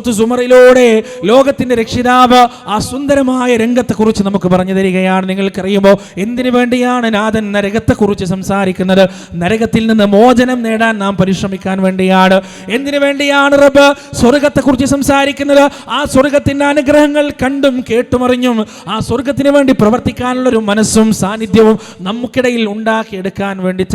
സുമറിലൂടെ ലോകത്തിന്റെ രക്ഷിതാവ് ആ സുന്ദരമായ രംഗത്തെക്കുറിച്ച് നമുക്ക് പറഞ്ഞു തരികയാണ്. നിങ്ങൾക്കറിയുമ്പോൾ എന്തിനു വേണ്ടിയാണ് നാഥൻ നരകത്തെക്കുറിച്ച് സംസാരിക്കുന്നത്? നരകത്തിൽ നിന്ന് മോചനം നേടാൻ നാം പരിശ്രമിക്കാൻ വേണ്ടിയാണ്. എന്തിനു വേണ്ടിയാണ് റബ്ബ് സ്വർഗത്തെക്കുറിച്ച് സംസാരിക്കുന്നത്? ആ സ്വർഗത്തിന്റെ അനുഗ്രഹങ്ങൾ കണ്ടും കേട്ടുമറിഞ്ഞും ആ സ്വർഗത്തിന് വേണ്ടി പ്രവർത്തിക്കാനുള്ള ഒരു മനസ്സും സാന്നിധ്യവും നമുക്കിടയിൽ ഉണ്ടാക്കിയെടുക്കാൻ വേണ്ടി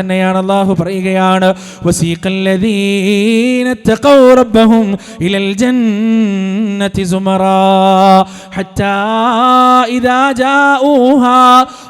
തന്നെയാണ് അള്ളാഹു പറയുകയാണ്. റബ്ബഹും ഇലൽ ജന്നതി സുമറാ ഹത്താ ഇദാ ജാഊഹാ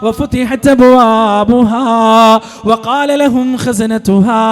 വഫുതിഹത് അബ്വാബുഹാ وقال لهم خزنتها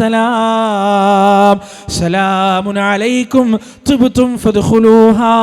سلام سلام عليكم طبتم فادخلوها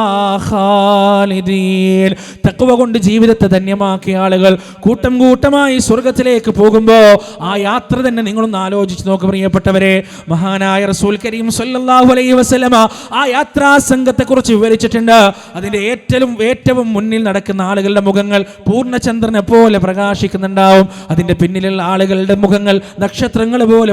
خالدين തഖ്വ കൊണ്ട് ജീവിതത്തെ ധന്യമാക്കിയ ആളുകൾ കൂട്ടം കൂട്ടമായി സ്വർഗത്തിലേക്ക് പോകുമ്പോൾ ആ യാത്ര തന്നെ നിങ്ങളൊന്ന് ആലോചിച്ച് നോക്ക് പ്രിയപ്പെട്ടവരെ മഹാനായ റസൂൽ കരീം സല്ലല്ലാഹു അലൈഹി വസല്ലമ ആ ആ യാത്രാ സംഘത്തെ കുറിച്ച് വിവരിച്ചിട്ടുണ്ട്. അതിന്റെ ഏറ്റവും ഏറ്റവും മുന്നിൽ നടക്കുന്ന ആളുകളുടെ മുഖങ്ങൾ പൂർണചന്ദ്രനെ പോലെ പ്രകാശിക്കുന്നുണ്ടാവും. അതിന്റെ പിന്നിലുള്ള ആളുകളുടെ മുഖങ്ങൾ നക്ഷത്രങ്ങൾ പോലെ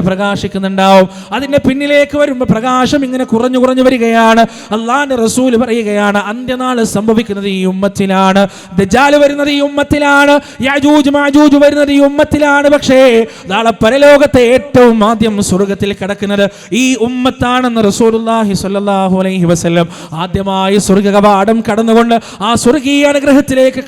പ്രകാശിക്കുന്നുണ്ടാവും. അതിന്റെ പിന്നിലേക്ക് വരുമ്പോൾ പ്രകാശം ഇങ്ങനെ കുറഞ്ഞു കുറഞ്ഞു വരികയാണ്. അള്ളാന്റെ റസൂൽ പറയുകയാണ് അന്ത്യനാൾ സംഭവിക്കുന്നത് ഈ ഉമ്മത്തിലാണ്. ദജാൽ വരുന്നത് ഈ ഉമ്മത്തിലാണ്. യാജൂജ് മാജൂജ് വരുന്നത് ഈ ഉമ്മത്തിലാണ്. പക്ഷേ നാളെ പരലോകത്തെ ഏറ്റവും ആദ്യം സ്വർഗത്തിൽ കിടക്കുന്നത് ഈ ഉമ്മത്താണെന്ന് റസൂൽ സ്വല്ലല്ലാഹു അലൈഹി വസ്ല്ലം ആദ്യമായി സ്വർഗ കവാടം കടന്നുകൊണ്ട് ആ സ്വർഗീയ അനുഗ്രഹത്തിലേക്ക്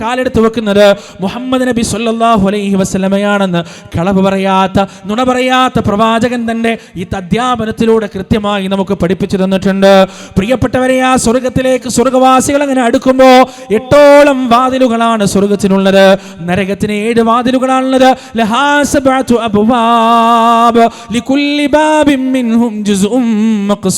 കാലെടുത്ത് വെക്കുന്നത് മുഹമ്മദ് നബി സ്വല്ലല്ലാഹു അലൈഹി വസ്ലമയാണെന്ന് കളവ് പറയാത്ത നുണ പറയാത്ത പ്രവാചകൻ തന്നെ ഈ അധ്യാപനത്തിലൂടെ കൃത്യമായി നമുക്ക് പഠിപ്പിച്ചു തന്നിട്ടുണ്ട്. പ്രിയപ്പെട്ടവരെ ആ സ്വർഗത്തിലേക്ക് സ്വർഗവാസികൾ അങ്ങനെ അടുക്കുമ്പോൾ എട്ടോളം വാതിലുകളാണ് സ്വർഗത്തിനുള്ളത്. നരകത്തിന് ഏഴ് വാതിലുകളാണുള്ളത്. ലഹാ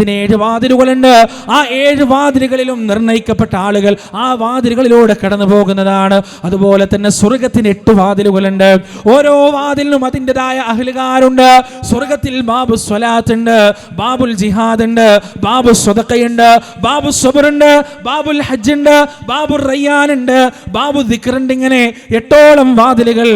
നരകത്തിന് ഏഴ് വാതിലുകളുണ്ട്. ആ ഏഴ് വാതിലുകളിലും നിർണയിക്കപ്പെട്ട ആളുകൾ ആ വാതിലുകളിലൂടെ കടന്നു പോകുന്നതാണ്. അതുപോലെ തന്നെ സ്വർഗത്തിന് എട്ട് വാതിലുകളുണ്ട്. ഓരോ വാതിലിനും അതിന്റെതായ അഹലുകാരുണ്ട്. സ്വർഗത്തിൽ ബാബു സ്വലാത്ത് ഉണ്ട് ബാബുൽ ജിഹാദ് ഉണ്ട് ബാബു സ്വതക്കയുണ്ട് ബാബു സ്വബറുണ്ട് ബാബുൽ ഹജ്ജ് ഉണ്ട് ബാബുൽ റയ്യാൻ ഉണ്ട് ബാബു ദിക്റുണ്ട് ഇങ്ങനെ എട്ടോളം വാതിലുകൾ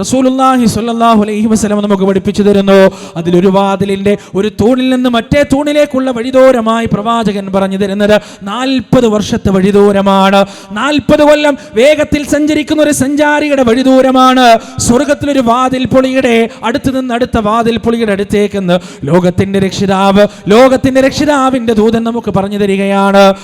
റസൂലുള്ളാഹി സ്വല്ലല്ലാഹു അലൈഹി വസല്ലം നമുക്ക് പഠിപ്പിച്ചു തരുന്നു. അതിലൊരു വാതിലിന്റെ ഒരു തൂണിൽ നിന്ന് മറ്റേ തൂണിലേക്കുള്ള വഴിദൂരമായി പ്രവാചകൻ പറഞ്ഞു തരുന്നത് നാൽപ്പത് വർഷത്തെ വഴിദൂരമാണ്. നാൽപ്പത് കൊല്ലം വേഗത്തിൽ സഞ്ചരിക്കുന്ന ഒരു സഞ്ചാരിയുടെ വഴിദൂരമാണ്. സ്വർഗത്തിലൊരു വാതിൽ പൊളിയുടെ അടുത്ത് നിന്ന് അടുത്ത വാതിൽ പൊളിയുടെ അടുത്തേക്കെന്ന് ലോകത്തിന്റെ രക്ഷിതാവ് ലോകത്തിന്റെ രക്ഷിതാവിന്റെ ദൂതൻ നമുക്ക് പറഞ്ഞു തരികയാണ്.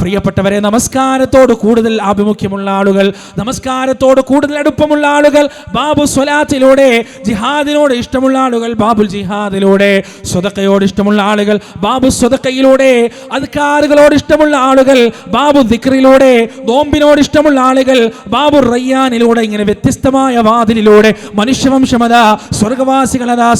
പ്രിയപ്പെട്ടവരെ നമസ്കാരത്തോട് കൂടുതൽ ആഭിമുഖ്യമുള്ള ആളുകൾ നമസ്കാരത്തോട് കൂടുതൽ അടുപ്പമുള്ള ആളുകൾ ബാബു സ്വലാത്തിലൂടെ ജിഹാദിനോട് ഇഷ്ടമുള്ള ആളുകൾ ബാബുൽ ജിഹാദിലൂടെ സ്വതക്കയോട് ഇഷ്ടമുള്ള ആളുകൾ ബാബു സ്വതക്കയിലൂടെ അധികാറുകളോട് ഇഷ്ടമുള്ള ആളുകൾ ബാബു ദിക്റിലൂടെ നോമ്പിനോട് ഇഷ്ടമുള്ള ആളുകൾ ബാബു റയ്യാനിലൂടെ ഇങ്ങനെ വ്യത്യസ്തമായ വാതിലിലൂടെ മനുഷ്യവംശമത സ്വർഗവാസികളതാ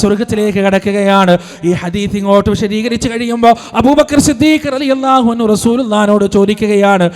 സ്വർഗത്തിലേക്ക് കടക്കുകയാണ്. ഈ ഹദീത്ത് ഇങ്ങോട്ട് വിശദീകരിച്ച് കഴിയുമ്പോൾ അബൂബക്കർ സിദ്ദീഖ് അലി അൻഹു റസൂലുല്ലാനോട് ചോദിക്കുകയാണ്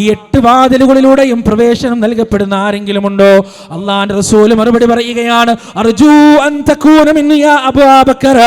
ഈ എട്ട് വാതിലുകളിലൂടെയും പ്രവേശനം നൽകപ്പെടുന്ന ആരെങ്കിലും ഉണ്ടോ? അള്ളാഹാന്റെ റസൂൽ മറുപടി പറയുകയാണ് അർജു അൻ അബൂബക്കർ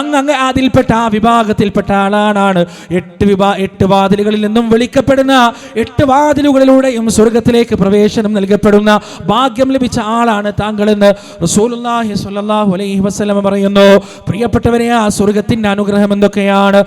അങ്ങ് അതിൽപ്പെട്ട ആ വിഭാഗത്തിൽപ്പെട്ട ആളാണ്. എട്ട് വിഭാ എട്ട് വാതിലുകളിൽ നിന്നും വിളിക്കപ്പെടുന്ന എട്ട് വാതിലുകളിലൂടെയും സ്വർഗത്തിലേക്ക് പ്രവേശനം നൽകപ്പെടുന്ന ഭാഗ്യം ലഭിച്ച ആളാണ് താങ്കളെന്ന് സ്വല്ലല്ലാഹു അലൈഹി വസല്ലം പറയുന്നു. പ്രിയപ്പെട്ടവരെ ആ സ്വർഗത്തിന്റെ അനുഗ്രഹം എന്തൊക്കെയാണ്?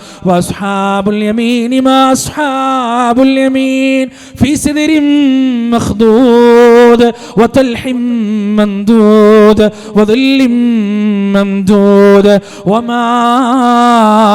മംദൂദ് വദല്ലിം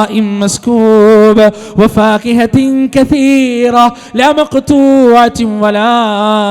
ممدود وماء مسكوب وفاكهة كثيرة لا مقطوعة ولا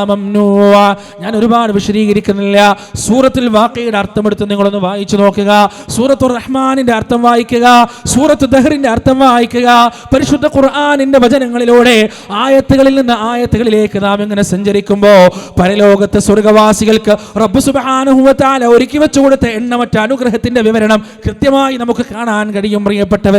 ممنوع ഞാൻ ഒരുപാട് വിശദീകരിക്കുന്നില്ല സൂറത്തിൽ വാക്കയുടെ അർത്ഥമെടുത്ത് നിങ്ങളൊന്ന് വായിച്ചു നോക്കുക സൂറത്തു റഹ്മാനിന്റെ അർത്ഥം വായിക്കുക സൂറത്ത് ദഹറിന്റെ അർത്ഥം വായിക്കുക പരിശുദ്ധ ഖുർആാനിന്റെ വചനങ്ങളിലൂടെ ആയത്തുകളിൽ നിന്ന് ആയത്തുകളിലേക്ക് നാം ഇങ്ങനെ സഞ്ചരിക്കുമ്പോൾ പരലോകത്തെ സ്വർഗവാസികൾക്ക് റബ്ബ് സുബാനുഭവത്താല ഒരുക്കി വെച്ചു കൊടുത്ത എണ്ണമറ്റ അനുഗ്രഹത്തിന്റെ വിവരണം കൃത്യമായി നമുക്ക് കാണാൻ കഴിയും പ്രിയപ്പെട്ടവരെ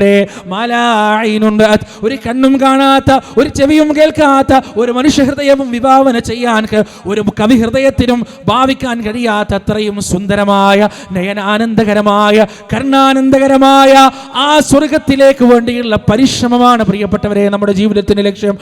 മാലായിനുണ്ട്. ഒരു കണ്ണും കാണാത്ത ഒരു ചെവിയും കേൾക്കാത്ത ഒരു മനുഷ്യഹൃദയവും വിഭാവന ചെയ്യാൻ ഒരു കവി ഹൃദയത്തിനും ഭാവിക്കാൻ കഴിയാത്ത അത്രയും സുന്ദരമായ നയനാനന്ദകരമായ കർണാനന്ദകരമായ ആ സ്വർഗത്തിലേക്ക് വേണ്ടിയുള്ള പരിശ്രമമാണ് പ്രിയപ്പെട്ടവരെ നമ്മുടെ ജീവിതത്തിന്റെ ലക്ഷ്യം.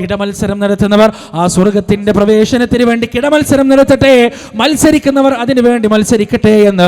കിടമത്സരം നടത്തുന്നവർ ആ സ്വർഗത്തിന്റെ പ്രവേശനത്തിന് വേണ്ടി കിടമത്സരം നടത്തട്ടെ. മത്സരിക്കുന്നവർ അതിനു വേണ്ടി മത്സരിക്കട്ടെ എന്ന്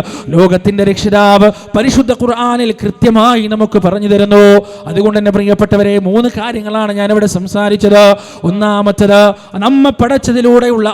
ലോകത്തിന്റെ രക്ഷിതാവ് പരിശുദ്ധ ഖുർആാനിൽ കൃത്യമായി നമുക്ക് പറഞ്ഞു തരുന്നു. അതുകൊണ്ട് തന്നെ പ്രിയപ്പെട്ടവരെ മൂന്ന് കാര്യങ്ങളാണ് ഞാനിവിടെ സംസാരിച്ചത്. ഒന്നാമത്തത് നമ്മ പടച്ചതിലൂടെയുള്ള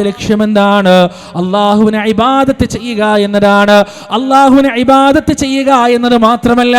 ലക്ഷ്യം എന്താണ് അള്ളാഹുവിനെ ഇബാദത്ത് ചെയ്യുക എന്നതാണ്. അള്ളാഹുവിനെ ഇബാദത്ത് ചെയ്യുക എന്നത് മാത്രമല്ല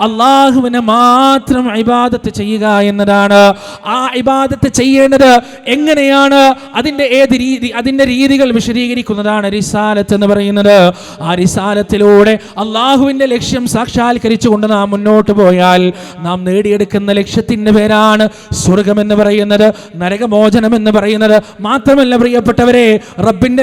അള്ളാഹുവിനെ മാത്രം ഇബാദത്ത് ചെയ്യുക എന്നതാണ്. ആ ഇബാദത്ത് ചെയ്യേണ്ടത് എങ്ങനെയാണ്? അതിന്റെ ഏത് രീതി അതിന്റെ രീതികൾ വിശദീകരിക്കുന്നതാണ് റിസാലത്ത് എന്ന് പറയുന്നത്. ആ റിസാലത്തിലൂടെ അള്ളാഹുവിന്റെ ലക്ഷ്യം സാക്ഷാത്കരിച്ചുകൊണ്ട് നാം മുന്നോട്ട് പോയാൽ നാം നേടിയെടുക്കുന്ന ലക്ഷ്യത്തിന്റെ പേരാണ് സ്വർഗം എന്ന് പറയുന്നത് നരകമോചനം എന്ന് പറയുന്നത്. മാത്രമല്ല പ്രിയപ്പെട്ടവരെ റബ്ബിന്റെ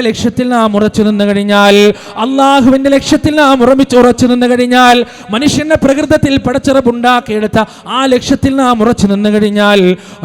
ലക്ഷ്യത്തിൽ നാം ഉറച്ചു നിന്ന് കഴിഞ്ഞാൽ അള്ളാഹുവിന്റെ ലക്ഷ്യത്തിൽ നാം ഉറമിച്ച് ഉറച്ചു നിന്ന് കഴിഞ്ഞാൽ മനുഷ്യന്റെ പ്രകൃതത്തിൽ പടച്ചിറപ്പുണ്ടാക്കിയെടുത്ത ആ ലക്ഷ്യത്തിൽ നാം ഉറച്ചു നിന്ന് കഴിഞ്ഞാൽ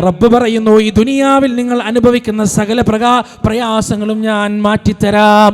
റബ്ബ് പറയുന്നു ഈ ദുനിയാവിൽ നിങ്ങൾ അനുഭവിക്കുന്ന സകല പ്രകാ പ്രയാസങ്ങളും ഞാൻ മാറ്റിത്തരാം.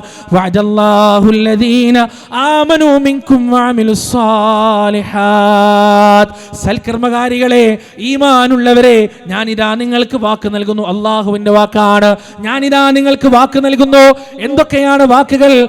സൽക്കർമ്മകാരികളെ ഈമാനുള്ളവരെ ഞാനിതാ നിങ്ങൾക്ക് വാക്ക് നൽകുന്നു. അള്ളാഹുവിന്റെ വാക്കാണ്. ഞാനിതാ നിങ്ങൾക്ക് വാക്ക് നൽകുന്നു. എന്തൊക്കെയാണ് വാക്കുകൾ?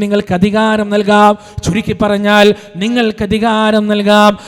നിങ്ങൾക്ക് അധികാരം നൽകാം. ചുരുക്കി പറഞ്ഞാൽ നിങ്ങൾക്ക് അധികാരം നൽകാം.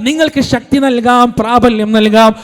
നിങ്ങൾക്ക് ശക്തി നൽകാം പ്രാബല്യം നൽകാം.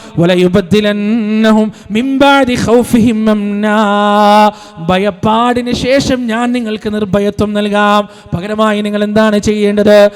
അംനാ ഭയപ്പാടിന് ശേഷം ഞാൻ നിങ്ങൾക്ക് നിർഭയത്വം നൽകാം. പകരമായി നിങ്ങൾ എന്താണ് ചെയ്യേണ്ടത്?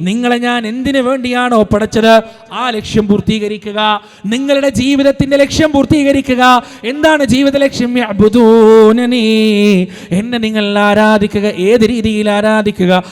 നിങ്ങളെ ഞാൻ എന്തിനു വേണ്ടിയാണോ പടച്ചത്? ആ ലക്ഷ്യം പൂർത്തീകരിക്കുക. നിങ്ങളുടെ ജീവിതത്തിന്റെ ലക്ഷ്യം പൂർത്തീകരിക്കുക. എന്താണ് ജീവിത ലക്ഷ്യം? എന്നെ നിങ്ങൾ ആരാധിക്കുക. ഏത് രീതിയിൽ ആരാധിക്കുക?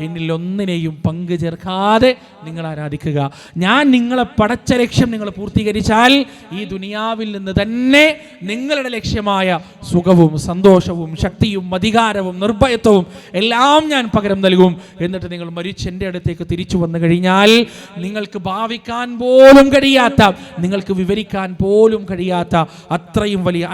എന്നിൽ ഒന്നിനെയും പങ്കു ചേർക്കാതെ നിങ്ങൾ ആരാധിക്കുക. ഞാൻ നിങ്ങളെ പടച്ച ലക്ഷ്യം നിങ്ങൾ പൂർത്തീകരിച്ചാൽ ഈ ദുനിയാവിൽ നിന്ന് തന്നെ നിങ്ങളുടെ ലക്ഷ്യമായ സുഖവും സന്തോഷവും ശക്തിയും അധികാരവും നിർഭയത്വവും എല്ലാം ഞാൻ പകരം നൽകും. എന്നിട്ട് നിങ്ങൾ മരിച്ച് എന്റെ അടുത്തേക്ക് തിരിച്ചു വന്നു കഴിഞ്ഞാൽ നിങ്ങൾക്ക് ഭാവിക്കാൻ പോലും കഴിയാത്ത നിങ്ങൾക്ക് വിവരിക്കാൻ പോലും കഴിയാത്ത അത്രയും വലിയ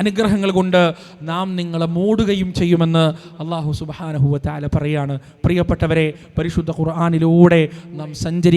അനുഗ്രഹങ്ങൾ കൊണ്ട് നാം നിങ്ങളെ മൂടുകയും ചെയ്യുമെന്ന് അള്ളാഹു സുബാനഹുവ പറയാണ്. പ്രിയപ്പെട്ടവരെ പരിശുദ്ധ ഖുർആാനിലൂടെ നാം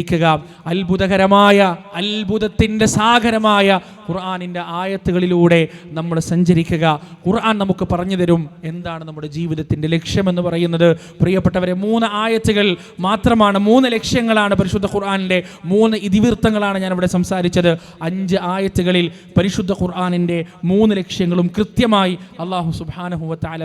സഞ്ചരിക്കുക അത്ഭുതകരമായ അത്ഭുതത്തിന്റെ സാഗരമായ ഖുർആാനിന്റെ ആയത്തുകളിലൂടെ നമ്മൾ സഞ്ചരിക്കുക. ഖുർആൻ നമുക്ക് പറഞ്ഞു തരും എന്താണ് നമ്മുടെ ജീവിതത്തിന്റെ ലക്ഷ്യമെന്ന് പറയുന്നത്. പ്രിയപ്പെട്ടവരെ മൂന്ന് ആയത്തുകൾ മാത്രമാണ് മൂന്ന് ലക്ഷ്യങ്ങളാണ് പരിശുദ്ധ ഖുർആാനിന്റെ മൂന്ന് ഇതിവൃത്തങ്ങളാണ് ഞാൻ ഇവിടെ സംസാരിച്ചത്. അഞ്ച് ആയത്തുകളിൽ പരിശുദ്ധ ഖുർആാനിന്റെ മൂന്ന് ലക്ഷ്യങ്ങളും കൃത്യമായി അള്ളാഹു സുബാനഹുവത്താല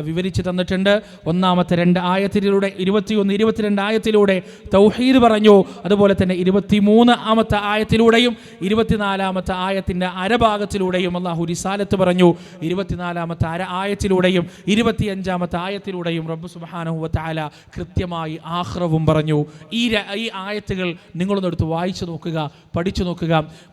വിവരിച്ചു തന്നിട്ടുണ്ട്. ഒന്നാമത്തെ രണ്ട് ആയത്തിലൂടെ ഇരുപത്തിയൊന്ന് ഇരുപത്തിരണ്ട് ആയത്തിലൂടെ തൗഹീദ് പറഞ്ഞു. അതുപോലെ തന്നെ ഇരുപത്തിമൂന്ന് ആമത്തെ ആയത്തിലൂടെയും ഇരുപത്തിനാലാമത്തെ ആയത്തിന്റെ അരഭാഗത്തിലൂടെയും അള്ളാഹു റിസാലത്ത് പറഞ്ഞു. ഇരുപത്തിനാലാമത്തെ അര ആയത്തിലൂടെയും ഇരുപത്തിയഞ്ചാമത്തെ ആയത്തിലൂടെയും റബ്ബ് സുബാനഹുവത്താല കൃത്യമായി ആഹ്റവും പറഞ്ഞു. ഈ ഈ ആയത്തുകൾ നിങ്ങളൊന്ന് എടുത്ത് വായിച്ചു നോക്കുക പഠിച്ചു നോക്കുക.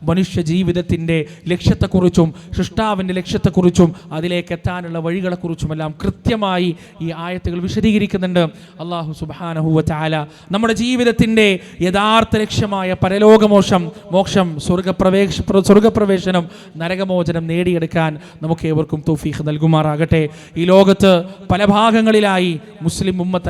മനുഷ്യ ജീവിതത്തിന്റെ ലക്ഷ്യത്തെക്കുറിച്ചും സൃഷ്ടാവിന്റെ ലക്ഷ്യത്തെക്കുറിച്ചും അതിലേക്ക് എത്താനുള്ള വഴികളെക്കുറിച്ചുമെല്ലാം കൃത്യമായി ഈ ആയത്തുകൾ വിശദീകരിക്കുന്നുണ്ട്. അള്ളാഹു സുബാനഹുവ ചാല നമ്മുടെ ജീവിതത്തിന്റെ യഥാർത്ഥ ലക്ഷ്യമായ പരലോകമോക്ഷം മോക്ഷം സ്വർഗപ്രവേശ സ്വർഗപ്രവേശനം നരകമോചനം നേടിയെടുക്കാൻ നമുക്ക് ഏവർക്കും തൗഫീഖ് നൽകുമാറാകട്ടെ. ഈ ലോകത്ത് പല ഭാഗങ്ങളിലായി മുസ്ലിം ഉമ്മത്ത്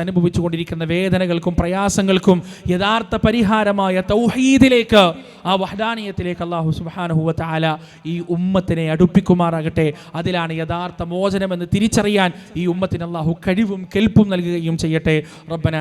അനുഭവിച്ചുകൊണ്ടിരിക്കുന്ന വേദനകൾക്കും പ്രയാസങ്ങൾക്കും യഥാർത്ഥ പരിഹാരമായ തൗഹീദിലേക്ക് ആ വഹദാനീയത്തിലേക്ക് അള്ളാഹു സുബാനഹുവ താല ഈ ഉമ്മത്തിനെ അടുപ്പിക്കുമാറാകട്ടെ. അതിലാണ് യഥാർത്ഥ മോചനമെന്ന് തിരിച്ചറിയാൻ ഈ ഉമ്മത്തിന് അള്ളാഹു കഴിവും കെൽപ്പും നൽകുകയും ചെയ്യട്ടെ. റബ്ബന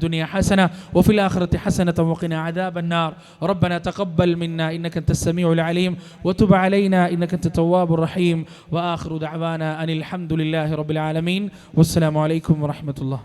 ദുനിയ ഹസന വഫിൽ ആഖിറതി ഹസനത عذاب النار. ربنا تقبل منا إنك أنت السميع العليم. وتب علينا إنك أنت التواب الرحيم. وآخر دعوانا أن الحمد لله رب العالمين. والسلام عليكم ورحمة الله.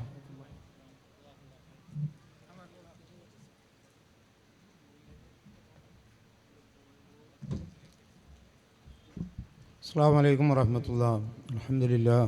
السلام عليكم ورحمة الله. الحمد لله.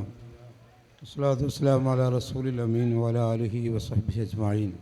والصلاة والسلام على رسول الأمين وعلى آله وصحبه أجمعين.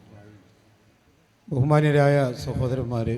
ബഹുമാന്യരായ സഹോദരന്മാർ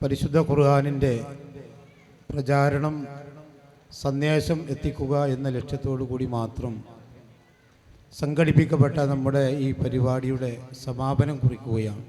പരിശുദ്ധ ഖുർഹാനിന്റെ പ്രചാരണം സന്ദേശം എത്തിക്കുക എന്ന ലക്ഷ്യത്തോടു കൂടി മാത്രം സംഘടിപ്പിക്കപ്പെട്ട നമ്മുടെ ഈ പരിപാടിയുടെ സമാപനം കുറിക്കുകയാണ്.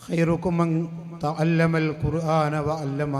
ഹൈറുക്കുമൽ ഖുർആന വ അല്ലമ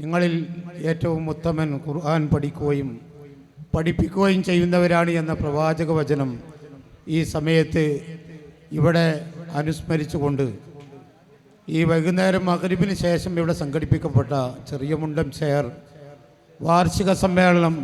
നിങ്ങളിൽ ഏറ്റവും ഉത്തമൻ ഖുർആൻ പഠിക്കുകയും പഠിപ്പിക്കുകയും ചെയ്യുന്നവരാണ് എന്ന പ്രവാചക വചനം ഈ സമയത്ത് ഇവിടെ അനുസ്മരിച്ചുകൊണ്ട് ഈ വൈകുന്നേരം മകരിബിന് ശേഷം ഇവിടെ സംഘടിപ്പിക്കപ്പെട്ട ചെറിയ മുണ്ടം ചെയർ വാർഷിക സമ്മേളനം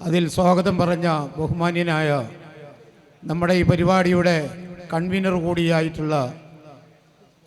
അതിൽ സ്വാഗതം പറഞ്ഞ ബഹുമാന്യനായ നമ്മുടെ ഈ പരിപാടിയുടെ കൺവീനർ കൂടിയായിട്ടുള്ള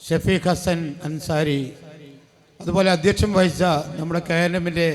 ഷഫീഖ് ഹസൻ അൻസാരി അതുപോലെ അധ്യക്ഷം വഹിച്ച നമ്മുടെ കെ എൻ എമ്മിന്റെ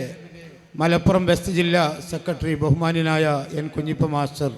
മലപ്പുറം വെസ്റ്റ് ജില്ലാ സെക്രട്ടറി ബഹുമാന്യനായ എൻ കുഞ്ഞിപ്പ മാസ്റ്റർ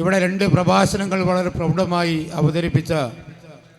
ഇവിടെ രണ്ട് പ്രഭാഷണങ്ങൾ വളരെ പ്രൗഢമായി അവതരിപ്പിച്ച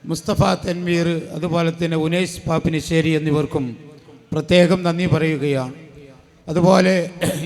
മുസ്തഫ തൻവീർ അതുപോലെ തന്നെ ഉനേഷ് പാപ്പിനിശ്ശേരി എന്നിവർക്കും പ്രത്യേകം നന്ദി പറയുകയാണ്. അതുപോലെ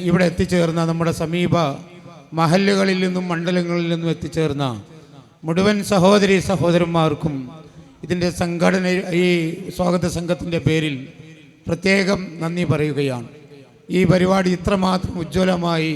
ഇവിടെ എത്തിച്ചേർന്ന നമ്മുടെ സമീപ മഹല്ലുകളിൽ നിന്നും മണ്ഡലങ്ങളിൽ നിന്നും എത്തിച്ചേർന്ന മുഴുവൻ സഹോദരി സഹോദരന്മാർക്കും ഇതിന്റെ സംഘടന ഈ സ്വാഗത സംഘത്തിന്റെ പേരിൽ പ്രത്യേകം നന്ദി പറയുകയാണ്. ഈ പരിപാടി ഇത്രമാത്രം ഉജ്ജ്വലമായി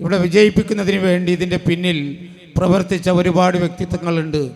ഇവിടെ വിജയിപ്പിക്കുന്നതിന് വേണ്ടി ഇതിന്റെ പിന്നിൽ പ്രവർത്തിച്ച ഒരുപാട് വ്യക്തിത്വങ്ങളുണ്ട്.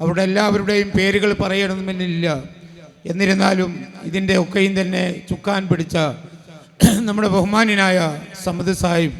അവരുടെ എല്ലാവരുടെയും പേരുകൾ പറയണമെന്നില്ല. എന്നിരുന്നാലും ഇതിന്റെ ഒക്കെയും തന്നെ ചുക്കാൻ പിടിച്ച നമ്മുടെ ബഹുമാനായ സമദ് സാഹിബ്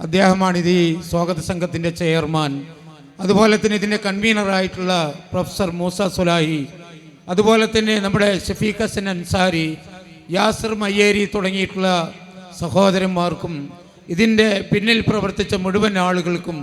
അദ്ദേഹമാണ് ഇത് ഈ സ്വാഗത സംഘത്തിന്റെ ചെയർമാൻ. അതുപോലെ തന്നെ ഇതിന്റെ കൺവീനറായിട്ടുള്ള പ്രൊഫസർ മൂസ സുലാഹി. അതുപോലെ തന്നെ നമ്മുടെ ഷഫീഖ് ഹസൻ അൻസാരി യാസർ മയ്യേരി തുടങ്ങിയിട്ടുള്ള സഹോദരന്മാർക്കും ഇതിന്റെ പിന്നിൽ പ്രവർത്തിച്ച മുഴുവൻ ആളുകൾക്കും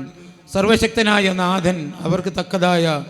സർവശക്തനായ നാഥൻ അവർക്ക് തക്കതായ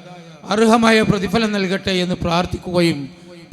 അർഹമായ പ്രതിഫലം നൽകട്ടെ എന്ന് പ്രാർത്ഥിക്കുകയും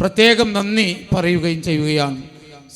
പ്രത്യേകം നന്ദി പറയുകയും ചെയ്യുകയാണ്.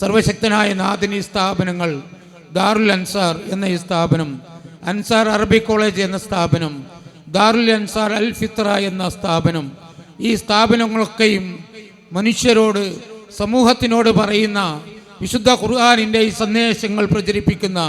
സർവശക്തനായ നാഥൻ ഈ സ്ഥാപനങ്ങൾ ദാറുൽ അൻസാർ എന്ന ഈ സ്ഥാപനം അൻസാർ അറബി കോളേജ് എന്ന സ്ഥാപനം ദാറുൽ അൻസാർ അൽ ഫിത്ര എന്ന സ്ഥാപനം ഈ സ്ഥാപനങ്ങളൊക്കെയും മനുഷ്യരോട് സമൂഹത്തിനോട് പറയുന്ന വിശുദ്ധ ഖുർആാനിന്റെ ഈ സന്ദേശങ്ങൾ പ്രചരിപ്പിക്കുന്ന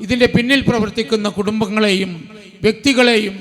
ഇതിന്റെ പിന്നിൽ പ്രവർത്തിക്കുന്ന കുടുംബങ്ങളെയും വ്യക്തികളെയും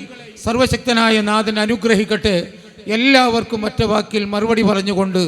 സർവശക്തനായ നാഥൻ അനുഗ്രഹിക്കട്ടെ. എല്ലാവർക്കും ഒറ്റ വാക്കിൽ മറുപടി പറഞ്ഞുകൊണ്ട്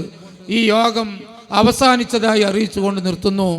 ഈ യോഗം അവസാനിച്ചതായി അറിയിച്ചുകൊണ്ട് നിർത്തുന്നു.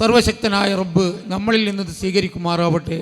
സർവശക്തനായ റബ്ബ് നമ്മളിൽ നിന്നത് സ്വീകരിക്കുമാറാവട്ടെ.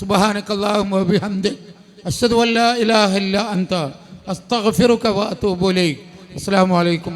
സുബഹാനക്കല്ലാഹും അഷ്ഹദു അല്ലാ ഇല്ല അസ്സലാമു അലൈക്കും